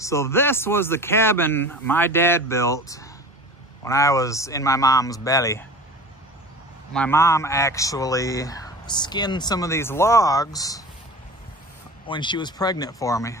So this was the cabin my dad built when I was in my mom's belly. My mom actually skinned some of these logs when she was pregnant for me.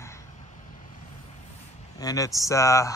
And it's, uh,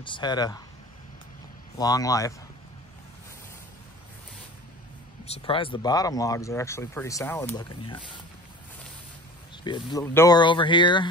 it's had a long life. I'm surprised the bottom logs are actually pretty solid looking yet. Just be a little door over here.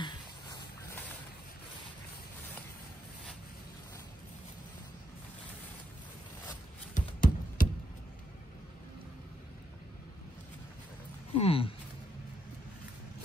Hmm.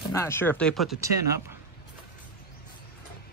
I'm not sure if they put the tin up.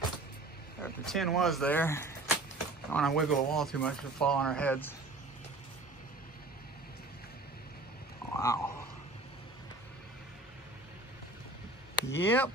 Or If the tin was there, I don't want to wiggle the wall too much, it'll fall on our heads. Wow. Yep.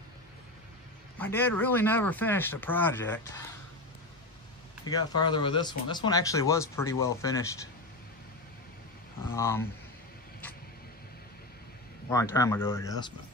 My dad really never finished a project. He got farther with this one. This one actually was pretty well finished. Um, long time ago, I guess, but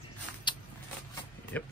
yep.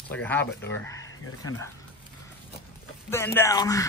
It's like a hobbit door. You gotta kind of bend down.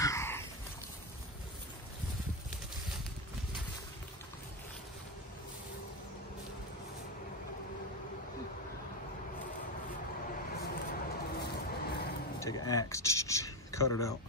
Take an axe, cut it out.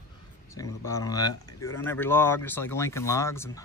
Same with the bottom of that. Do it on every log, just like Lincoln logs, and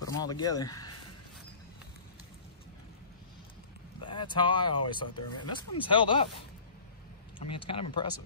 put them all together. That's how I always thought they were made. This one's held up. I mean, it's kind of impressive.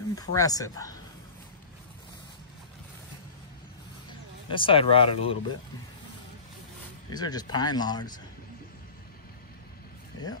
Impressive. This side rotted a little bit. These are just pine logs. Yep.